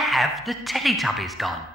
have the Teletubbies gone?